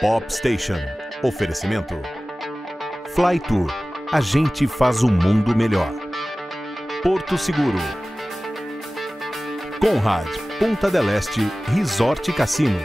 Pop Station. Oferecimento. Fly Tour. A gente faz o mundo melhor. Porto Seguro. Conrad. Ponta del Este. Resort Cassino.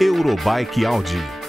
Eurobike Audi.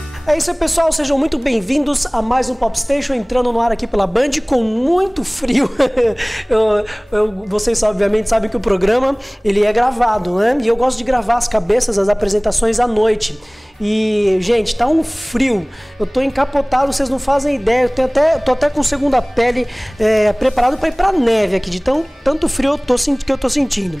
É isso aí, pessoal. Sejam muito bem-vindos a mais um Pop Station, entrando no ar aqui pela Band com muito frio. eu, eu, vocês, obviamente, sabem que o programa ele é gravado, né? E eu gosto de gravar as cabeças, as apresentações à noite. E, gente, tá um frio. Eu tô encapotado, vocês não fazem ideia. Eu tenho até, tô até com segunda pele é, preparado para ir pra neve aqui, de tão, tanto frio eu tô, que eu tô sentindo.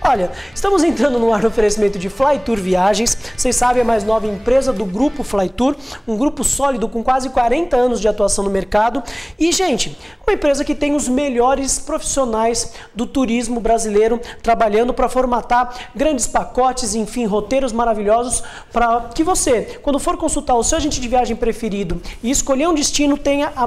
Olha, estamos entrando no ar no oferecimento de Fly Tour Viagens. Vocês sabem, é a mais nova empresa do grupo Fly Tour, um grupo sólido com quase 40 anos de atuação no mercado. E, gente, uma empresa que tem os melhores profissionais do turismo brasileiro trabalhando para formatar grandes pacotes, enfim, roteiros maravilhosos para que você, quando for consultar o seu agente de viagem preferido e escolher um destino, tenha a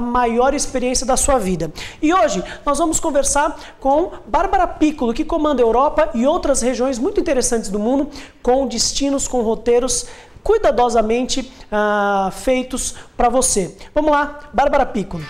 maior experiência da sua vida. E hoje nós vamos conversar com Bárbara Piccolo, que comanda a Europa e outras regiões muito interessantes do mundo, com destinos, com roteiros cuidadosamente ah, feitos para você. Vamos lá, Bárbara Piccolo.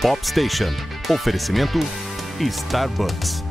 Pop Station. Oferecimento Starbucks.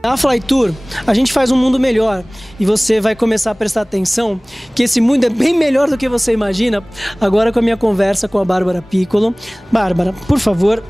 Na Fly Tour, a gente faz um mundo melhor e você vai começar a prestar atenção que esse mundo é bem melhor do que você imagina agora com a minha conversa com a Bárbara Piccolo. Bárbara, por favor,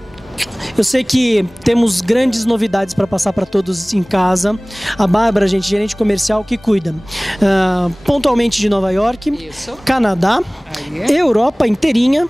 eu sei que temos grandes novidades para passar para todos em casa. A Bárbara, gente, gerente comercial que cuida uh, pontualmente de Nova York, Isso. Canadá, Aí. Europa inteirinha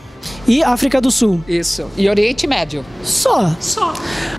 e África do Sul. Isso. E Oriente Médio. Só. Só.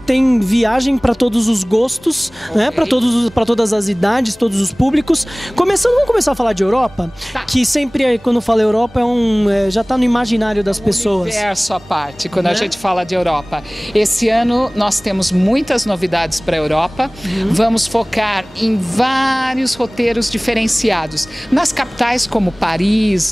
Tem viagem para todos os gostos, né? Para todos para todas as idades, todos os públicos. Começando, vamos começar a falar de Europa, Tá. que sempre quando fala Europa é um é, já está no imaginário das pessoas. Universo à parte, quando Né? a gente fala de Europa. Esse ano nós temos muitas novidades para a Europa. Uhum. Vamos focar em vários roteiros diferenciados. Nas capitais como Paris,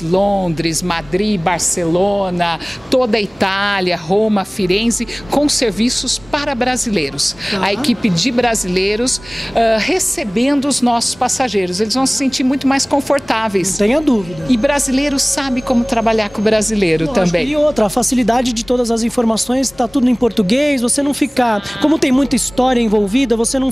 Londres, Madrid, Barcelona, toda a Itália, Roma, Firenze, com serviços para brasileiros. Tá. A equipe de brasileiros ah, recebendo os nossos passageiros. Eles vão se sentir muito mais confortáveis. Não tenha dúvida. E brasileiro sabe como trabalhar com o brasileiro Lógico, também. E outra, a facilidade de todas as informações, está tudo em português, você não fica. Como tem muita história envolvida, você não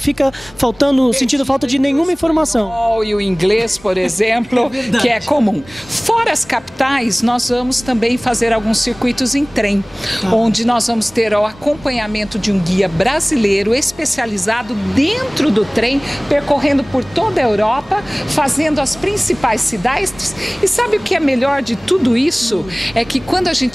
fica faltando, sentindo falta de nenhuma informação. espanhol e o inglês, por exemplo, verdade. que é comum. Fora as capitais, nós vamos também fazer alguns circuitos em trem, onde nós vamos ter o acompanhamento de um guia brasileiro especializado dentro do trem, percorrendo por toda a Europa, fazendo as principais cidades. E sabe o que é melhor de tudo isso? É que quando a gente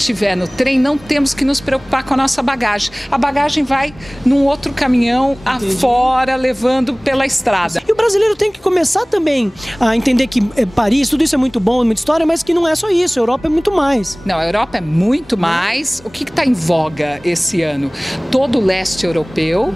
estiver no trem, não temos que nos preocupar com a nossa bagagem. A bagagem vai num outro caminhão afora, levando pela estrada. E o brasileiro tem que começar também a entender que é, Paris, tudo isso é muito bom, é muita história, mas que não é só isso, a Europa é muito mais. Não, a Europa é muito mais. O que está em voga esse ano? Todo o leste europeu.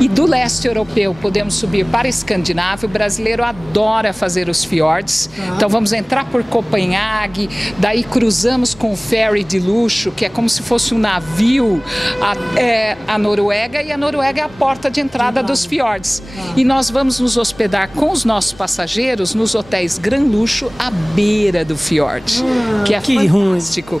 E do leste europeu podemos subir para a Escandinávia. O brasileiro adora fazer os fiordes. Então vamos entrar por Copenhague, daí cruzamos com o ferry de luxo, que é como se fosse um navio até a Noruega. E a Noruega é a porta de entrada dos fiordes. E nós vamos nos hospedar com os nossos passageiros nos hotéis Gran Luxo à beira do fiord, que é que ruim. fantástico.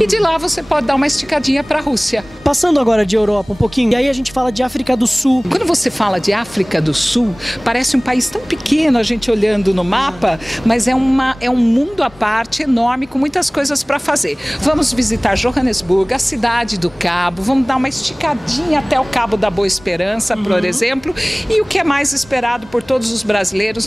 E de lá você pode dar uma esticadinha para a Rússia. Passando agora de Europa um pouquinho, e aí a gente fala de África do Sul. Quando você fala de África do Sul, parece um país tão pequeno a gente olhando no mapa, mas é, uma, é um mundo à parte enorme com muitas coisas para fazer. Vamos visitar Johannesburgo, a cidade do Cabo, vamos dar uma esticadinha até o Cabo da Boa Esperança, por exemplo. E o que é mais esperado por todos os brasileiros,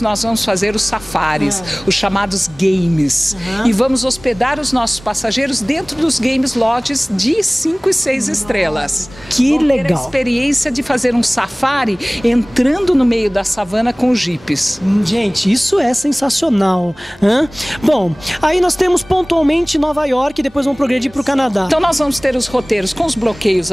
nós vamos fazer os safaris, os chamados games. E vamos hospedar os nossos passageiros dentro dos games Games Lodges de 5 e 6 estrelas. Que Vão legal. A experiência de fazer um safari entrando no meio da savana com jipes. Hum, Gente, isso é sensacional. Hã? Bom, aí nós temos pontualmente Nova York e depois vamos progredir para o Canadá. Então nós vamos ter os roteiros com os bloqueios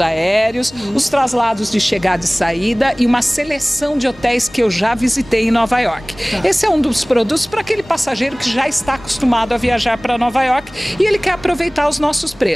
aéreos, os traslados de chegada e saída e uma seleção de hotéis que eu já visitei em Nova York. Esse é um dos produtos para aquele passageiro que já está acostumado a viajar para Nova York e ele quer aproveitar os nossos preços.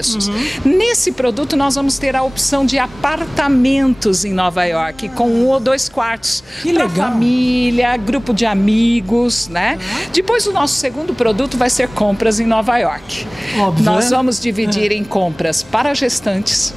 Nesse produto nós vamos ter a opção de apartamentos em Nova York com um ou dois quartos Que para legal. família, grupo de amigos, né? Depois o nosso segundo produto vai ser compras em Nova York. Óbvio, Nós né? vamos dividir em compras para gestantes,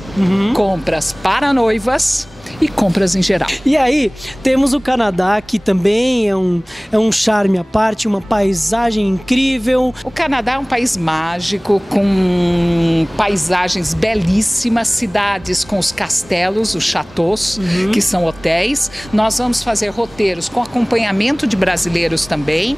compras para noivas e compras em geral. E aí, temos o Canadá, que também é um, é um charme à parte, uma paisagem incrível. O Canadá é um país mágico, com paisagens belíssimas, cidades com os castelos, os chateaus, que são hotéis. Nós vamos fazer roteiros com acompanhamento de brasileiros também,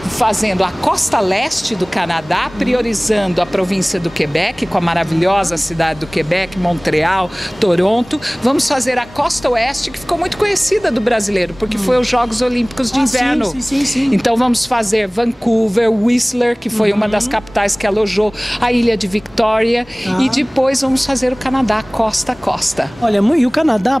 fazendo a costa leste do Canadá, priorizando a província do Quebec, com a maravilhosa cidade do Quebec, Montreal, Toronto. Vamos fazer a costa oeste, que ficou muito conhecida do brasileiro, porque foi os Jogos Olímpicos de Ah, sim, Inverno. sim, sim, sim. Então vamos fazer Vancouver, Whistler, que foi uma das capitais que alojou a ilha de Victoria, e depois vamos fazer o Canadá costa a costa. Olha, e o Canadá,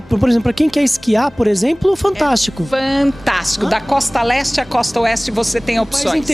por exemplo, para quem quer esquiar, por exemplo, fantástico. Fantástico. Da costa leste à costa oeste você tem opções.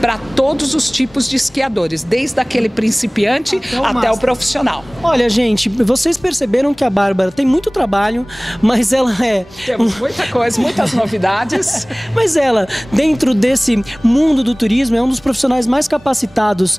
Para todos os tipos de esquiadores, desde aquele principiante Até o até, o profissional. Olha, gente, vocês perceberam que a Bárbara tem muito trabalho, mas ela é. Temos muita coisa, muitas novidades. Mas ela, dentro desse mundo do turismo, é um dos profissionais mais capacitados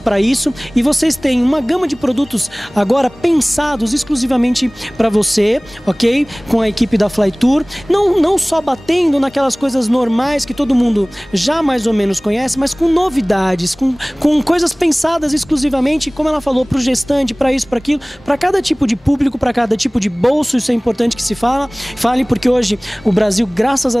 para isso. E vocês têm uma gama de produtos agora pensados exclusivamente para você, ok? Com a equipe da Fly Tour. Não, não só batendo naquelas coisas normais que todo mundo já mais ou menos conhece, mas com novidades, com, com coisas pensadas exclusivamente, como ela falou, para o gestante, para isso, para aquilo, para cada tipo de público, para cada tipo de bolso. Isso é importante que se fala, fale, porque hoje o Brasil, graças a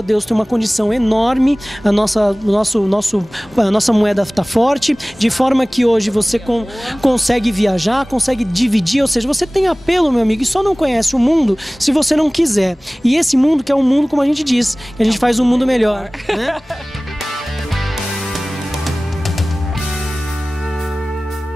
Deus, tem uma condição enorme. A nossa, nosso, nosso, a nossa moeda está forte, de forma que hoje você con- consegue viajar, consegue dividir, ou seja, você tem apelo, meu amigo, e só não conhece o mundo se você não quiser. E esse mundo que é um mundo, como a gente diz, que a gente faz um mundo melhor. Né?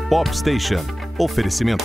Pop Station. Oferecimento.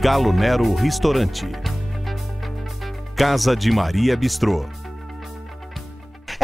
Galo Nero Restaurante. Casa de Maria Bistrô.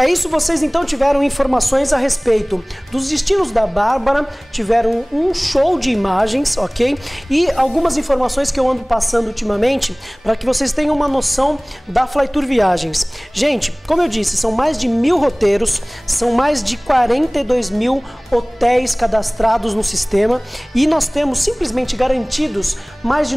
É isso, vocês então tiveram informações a respeito dos destinos da Bárbara, tiveram um show de imagens, ok? E algumas informações que eu ando passando ultimamente para que vocês tenham uma noção da Flytour Viagens. Gente, como eu disse, são mais de mil roteiros, são mais de 42 mil hotéis cadastrados no sistema e nós temos simplesmente garantidos mais de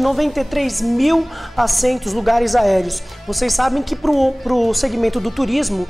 93 mil assentos, lugares aéreos. Vocês sabem que para o segmento do turismo,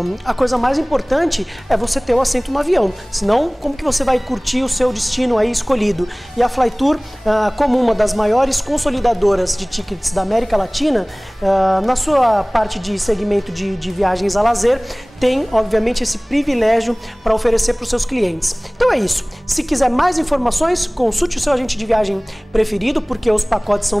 a coisa mais importante é você ter o assento no avião. Senão, como que você vai curtir o seu destino aí escolhido? E a Flytour, ah, como uma das maiores consolidadoras de tickets da América Latina, ah, na sua parte de segmento de, de viagens a lazer, tem, obviamente, esse privilégio para oferecer para os seus clientes. Então é isso. Se quiser mais informações, consulte o seu agente de viagem preferido, porque os pacotes são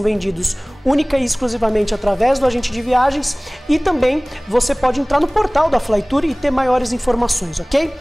vendidos única e exclusivamente através do agente de viagens e também você pode entrar no portal da Flytour e ter maiores informações, ok?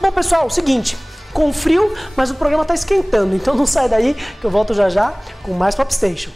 Bom, pessoal, seguinte, com frio, mas o programa está esquentando, então não sai daí que eu volto já já com mais Pop Station.